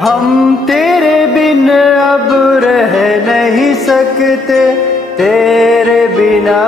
हम तेरे बिन अब रह नहीं सकते तेरे बिना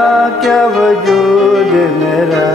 क्या वजूद मेरा?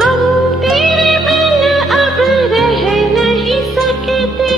हम तेरे अब रह नहीं सकते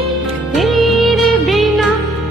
तेरे बिना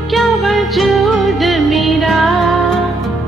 क्या वजूद मेरा?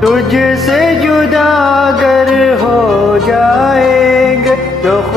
तुझसे जुदा अगर हो तो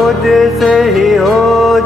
खुद से ही हो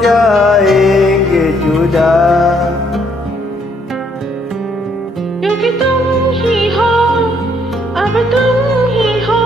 जाएँगे जुदा। क्योंकि तुम ही हो अब तुम ही हो।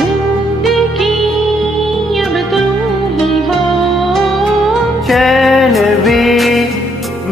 ज़िंदगी अब तुम ही हो। चैन भी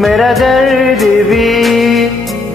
मेरा दर्द भी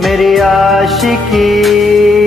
मेरी आशिकी।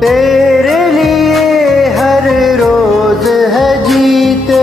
तेरे लिए हर रोज है जीते।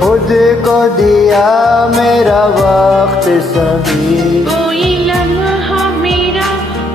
खुद को दिया मेरा वक्त सभी। कोई लम्हा मेरा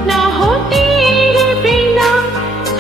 ना हो तेरे बिना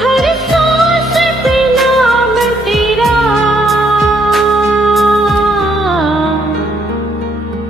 हर सांस पे नाम तेरा।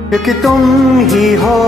क्योंकि तुम ही हो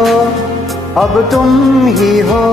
अब तुम ही हो